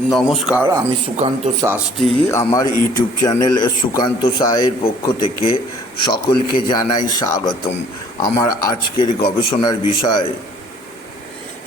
নমস্কার, আমি সুকান্ত শাস্ত্রী। আমার ইউটিউব চ্যানেল সুকান্ত সায়ের পক্ষ থেকে সকলকে জানাই স্বাগতম। আমার আজকের গবেষণার বিষয়,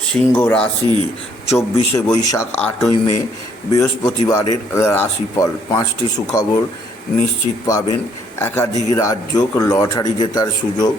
সিংহ রাশি, চব্বিশে বৈশাখ, আটই মে, বৃহস্পতিবারের রাশিফল। পাঁচটি সুখবর নিশ্চিত পাবেন। একাধিক রাজ্য লটারি জেতার সুযোগ।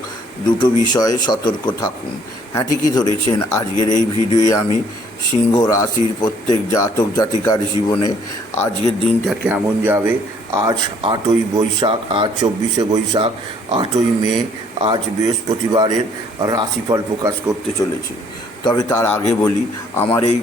দুটো বিষয়ে সতর্ক থাকুন। হ্যাঁ ঠিকই ধরেছেন। আজকের এই ভিডিওয়ে আমি সিংহ রাশির প্রত্যেক জাতক জাতিকার জীবনে আজকের দিনটা কেমন যাবে? আজ আটই বৈশাখ, আজ চব্বিশে বৈশাখ, আটই মে, আজ বৃহস্পতিবারের রাশিফল প্রকাশ করতে চলেছি। তবে তার আগে বলি, আমার এই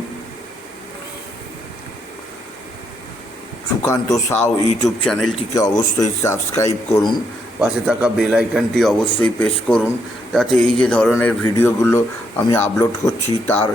সুকান্ত সাউ ইউটিউব চ্যানেলটিকে অবশ্যই সাবস্ক্রাইব করুন। পাশে থাকা বেল আইকনটি অবশ্যই প্রেস করুন, যাতে এই যে ধরনের ভিডিওগুলো আমি আপলোড করছি, তার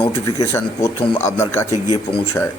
নোটিফিকেশান প্রথম আপনার কাছে গিয়ে পৌঁছায়।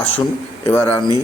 আসুন, এবার আমি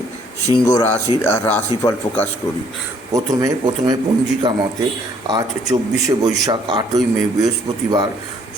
সিংহ রাশির আর রাশিফল প্রকাশ করি। প্রথমে প্রথমে পঞ্জিকা মতে আজ চব্বিশে বৈশাখ, আটই মে, বৃহস্পতিবার,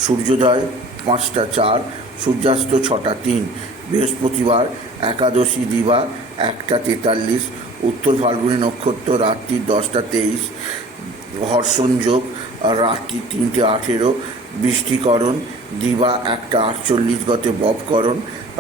সূর্যোদয় পাঁচটা চার, সূর্যাস্ত ছটা তিন, বৃহস্পতিবার, একাদশী দিবা, একটা তেতাল্লিশ উত্তর ফাল্গুনী নক্ষত্র, রাত্রি দশটা তেইশ, হর্ষণ যোগ রাত্রি তিনটে আঠেরো, বৃষ্টিকরণ, দিবা একটা আটচল্লিশ গতে ববকরণ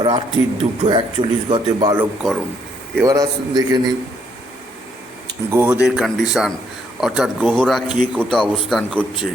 রাত্রির দুটো একচল্লিশ গতে বালবকরণ। এবার আসুন দেখে নিই গ্রহদের কন্ডিশান অর্থাৎ গ্রহরা কে কোথা অবস্থান করছে।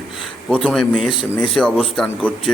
প্রথমে মেষ, মেষে অবস্থান করছে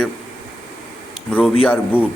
রবি আর বুধ।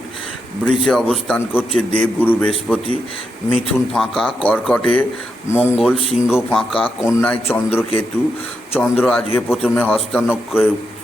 বৃষে অবস্থান করছে দেবগুরু বৃহস্পতি। মিথুন ফাঁকা, কর্কটে, মঙ্গল সিংহ ফাঁকা, কন্যায় চন্দ্রকেতু। চন্দ্র আজকে প্রথমে হস্তা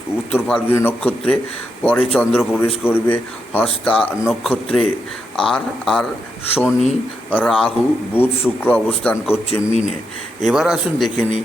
উত্তর ফাল্গুনী নক্ষত্রে, পরে চন্দ্র প্রবেশ করবে হস্তা নক্ষত্রে। আর আর শনি, রাহু, বুধ, শুক্র অবস্থান করছে মিনে। এবার আসুন দেখে নিই,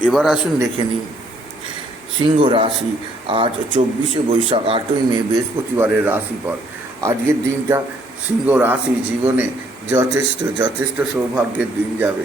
এবার আসুন দেখে নিই। সিংহ রাশি আজ চব্বিশে বৈশাখ, আটই মে, বৃহস্পতিবারের রাশিফল। আজকের দিনটা সিংহ রাশি জীবনে যথেষ্ট যথেষ্ট সৌভাগ্যের দিন যাবে।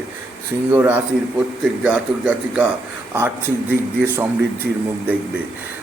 সিংহ রাশির প্রত্যেক জাতক জাতিকা আর্থিক দিক দিয়ে সমৃদ্ধির মুখ দেখবে।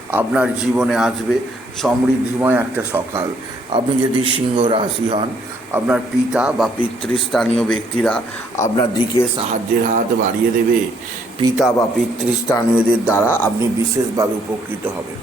আপনার জীবনে আসবে সমৃদ্ধিময় একটা সকাল। আপনি যদি সিংহ রাশি হন, আপনার পিতা বা পিতৃস্থানীয় ব্যক্তিরা আপনার দিকে সাহায্যের হাত বাড়িয়ে দেবে। পিতা বা পিতৃস্থানীয়দের দ্বারা আপনি বিশেষভাবে উপকৃত হবেন।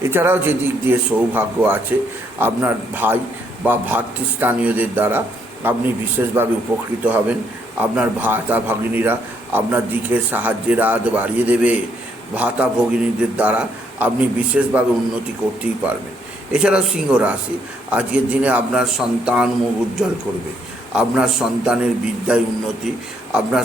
এছাড়াও যে দিক দিয়ে সৌভাগ্য আছে আপনার ভাই বা ভাতৃস্থানীয়দের দ্বারা আপনি বিশেষভাবে উপকৃত হবেন। আপনার ভাতা ভগিনীরা আপনার দিকে সাহায্যের হাত বাড়িয়ে দেবে। ভাতা ভগিনীদের দ্বারা আপনি বিশেষভাবে উন্নতি করতেই পারবেন। এছাড়াও সিংহ রাশি, আজকের দিনে আপনার সন্তান মুখ উজ্জ্বল করবে। আপনার সন্তানের বিদ্যায় উন্নতি, আপনার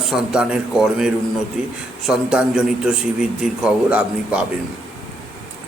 সন্তানের কর্মের উন্নতি, সন্তানজনিত শ্রীবৃদ্ধির খবর আপনি পাবেন।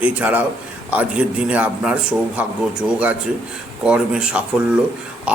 এছাড়াও আজকের দিনে আপনার সৌভাগ্য যোগ আছে, কর্মে সাফল্য,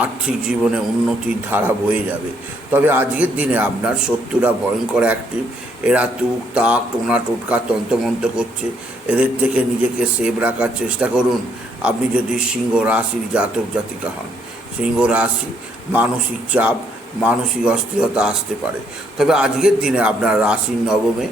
আর্থিক জীবনে উন্নতির ধারা বয়ে যাবে। তবে আজকের দিনে আপনার শত্রুরা ভয়ঙ্কর অ্যাক্টিভ এরা তুক, তাক, টোনা, টোটকা, তন্ত্রমন্ত্র করছে। এদের থেকে নিজেকে সেভ রাখার চেষ্টা করুন। আপনি যদি সিংহ রাশির জাতক, জাতিকা হন, সিংহ রাশি মানসিক চাপ, মানসিক অস্থিরতা আসতে পারে। তবে আজকের দিনে আপনার রাশির নবমে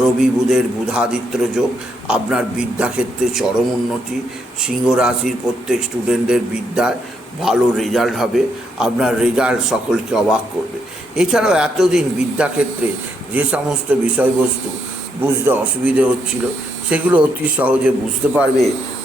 রবি বুধের বুধাদিত্য যোগ, আপনার বিদ্যাক্ষেত্রে চরম উন্নতি, সিংহ রাশির প্রত্যেক স্টুডেন্টদের বিদ্যায় ভালো রেজাল্ট হবে, আপনার রেজাল্ট সকলকে অবাক করবে। এছাড়াও এতদিন বিদ্যাক্ষেত্রে যে সমস্ত বিষয়বস্তু বুঝতে অসুবিধে হচ্ছিল, সেগুলো অতি সহজে বুঝতে পারবে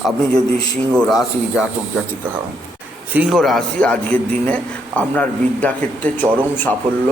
আপনি যদি সিংহ রাশির জাতক জাতিকা হন। সিংহ রাশি আজকের দিনে আপনার বিদ্যাক্ষেত্রে চরম সাফল্য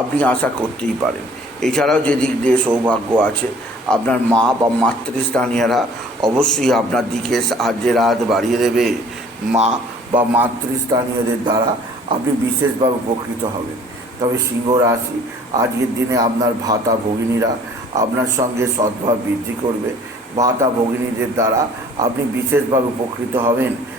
আপনি আশা করতেই পারেন। এছাড়াও যে দিক দিয়ে সৌভাগ্য আছে, আপনার মা বা মাতৃস্থানীয়রা অবশ্যই আপনার দিকে সাহায্যের হাত বাড়িয়ে দেবে। মা বা মাতৃস্থানীয়দের দ্বারা আপনি বিশেষভাবে উপকৃত হবেন। তবে সিংহ রাশি, আজকের দিনে আপনার ভাতা ভগিনীরা আপনার সঙ্গে সদ্ভাব বৃদ্ধি করবে। ভাতা ভগিনীদের দ্বারা আপনি বিশেষভাবে উপকৃত হবেন।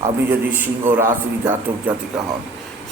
আপনি যদি সিংহ রাশির জাতক জাতিকা হন।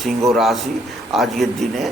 সিংহ রাশি, আজকের দিনে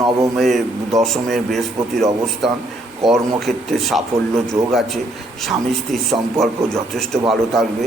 নবমের দশমের বৃহস্পতির অবস্থান, কর্মক্ষেত্রে সাফল্য যোগ আছে, স্বামী স্ত্রীর সম্পর্ক যথেষ্ট ভালো থাকবে,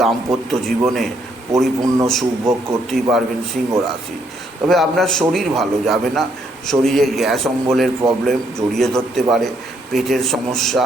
দাম্পত্য জীবনে পরিপূর্ণ সুভোগ করতেই পারবেন সিংহ রাশি। তবে আপনার শরীর ভালো যাবে না, শরীরে গ্যাস অম্বলের প্রবলেম জড়িয়ে ধরতে পারে, পেটের সমস্যা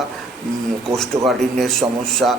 কোষ্ঠকাঠিন্যের সমস্যা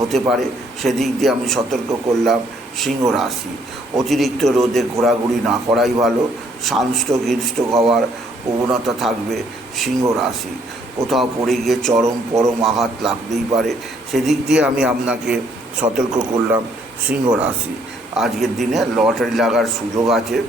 হতে পারে, সেদিক দিয়ে আমি সতর্ক করলাম সিংহ রাশি অতিরিক্ত রোদে ঘোরাঘুরি না করাই ভালো। সানস্ট্রোক হিটস্ট্রোক হওয়ার প্রবণতা থাকবে সিংহ রাশি কোথাও পড়ে গিয়ে চরম পরম আঘাত লাগতেই পারে। সেদিক দিয়ে আমি আপনাকে সতর্ক করলাম সিংহ রাশি আজকের দিনে লটারি লাগার সুযোগ আছে।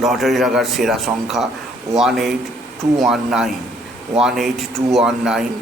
লটারি লাগার সেরা সংখ্যা one eight two one nine. One eight two one nine,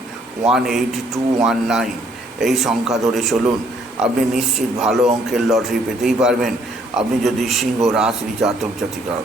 one eight two one nine. এই সংখ্যা ধরে চলুন। আপনি নিশ্চিত ভালো অঙ্কের লটারি পেতেই পারবেন। আপনি যদি সিংহ রাশির জাতক জাতিকা।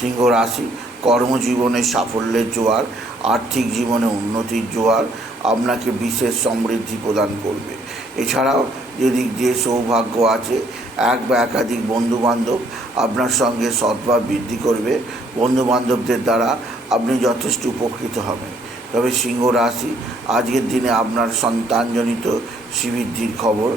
সিংহ রাশি কর্মজীবনে সাফল্যের জোয়ার, আর্থিক জীবনে উন্নতির জোয়ার, আপনাকে বিশেষ সমৃদ্ধি প্রদান করবে। এছাড়াও যেদিক যে সৌভাগ্য আছে, এক বা একাধিক বন্ধুবান্ধব আপনার সঙ্গে সদ্ভাব বৃদ্ধি করবে। বন্ধুবান্ধবদের দ্বারা আপনি যথেষ্ট উপকৃত হবেন। তবে সিংহ রাশি, আজকের দিনে আপনার সন্তানজনিত শ্রীবৃদ্ধির খবর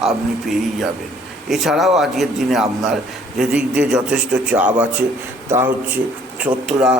আপনি পেয়েই যাবেন। এছাড়াও আজকের দিনে আপনার যেদিক দিয়ে যথেষ্ট চাপ আছে, তা হচ্ছে শত্রুরা,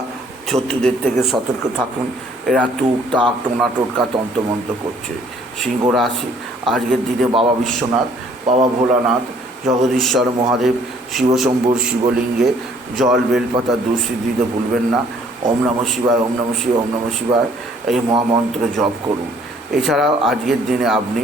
শত্রুদের থেকে সতর্ক থাকুন। এরা তুক, তাক, টোনা, টোটকা, তন্ত্রমন্ত্র করছে। সিংহ রাশি, আজকের দিনে বাবা বিশ্বনাথ, বাবা ভোলানাথ, জগদীশ্বর মহাদেব, শিবশম্ভুর শিবলিঙ্গে জল, বেলপাতা দুঃসিদ্ধি দিতে ভুলবেন না। ওম নম শিবায়, ওম নম শিবায়, ওম নম শিবায়, এই মহামন্ত্র জপ করুন। এছাড়াও আজকের দিনে আপনি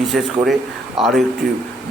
বিশেষ করে আরও একটি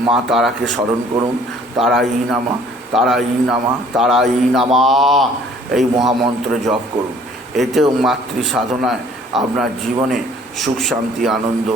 মা তারাকে স্মরণ করুন। তারা ই নামা তারা ই নামা তারা ই নামা, এই মহামন্ত্র জপ করুন। এতেও মাতৃ সাধনায় আপনার জীবনে সুখ, শান্তি, আনন্দ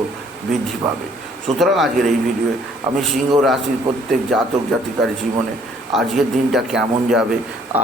বৃদ্ধি পাবে। সুতরাং আজকের এই ভিডিওয়ে আমি সিংহ রাশির প্রত্যেক জাতক জাতিকার জীবনে আজকের দিনটা কেমন যাবে,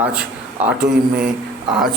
আজ আটই মে আজ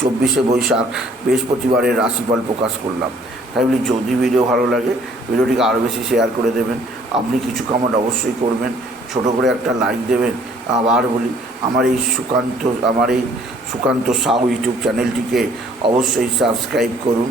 চব্বিশে বৈশাখ বৃহস্পতিবারের রাশিফল প্রকাশ করলাম। তাই বলি, যদি ভিডিও ভালো লাগে ভিডিওটিকে আরও বেশি শেয়ার করে দেবেন। আপনি কিছু কমেন্ট অবশ্যই করবেন। ছোট করে একটা লাইক দেবেন। আবার বলি, আমার এই সুকান্ত, আমার এই সুকান্ত সাউ ইউটিউব চ্যানেলটিকে অবশ্যই সাবস্ক্রাইব করুন।